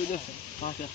kg 9, ça va faire.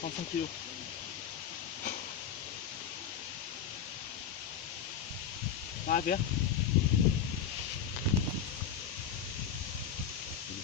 35 kg. Ça va faire.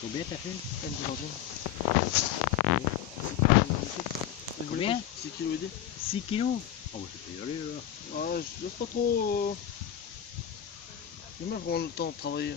Combien? T'as fait Une dizaine. Combien 6 kg et demi. 6 kilos Oh, bah, c'est pas y aller là. Ouais, je laisse pas trop. J'aime bien prendre le temps de travailler.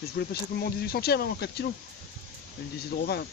Mais je voulais pêcher comme mon 18 centièmes, hein, 4 kg. Une 10,20€.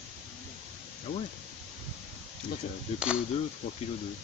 Ah ouais Bah, t'as- 2 kg 2, 3 kg 2.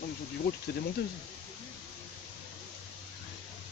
Non, mais sur du gros, tu te fais démonter aussi.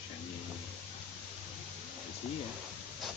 Jamais. Essayé, hein.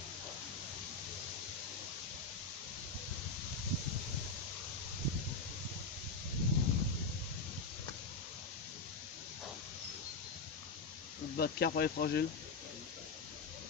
Le bas de carpe, elle est fragile.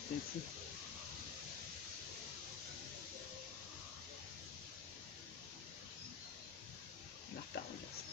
C'est fou. La retard, regarde ça.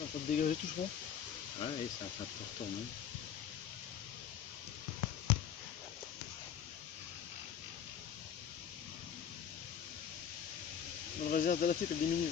Ça va te dégager tout, je crois. Ouais, ça, ça peut retourner. Dans le réserve de la elle diminue.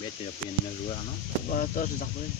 Bête, il a pris une nageoire, non? Bah, attends, je les ai reprenés.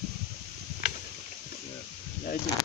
Il a arrêté. Là,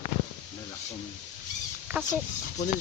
elle a retourné. Reprenez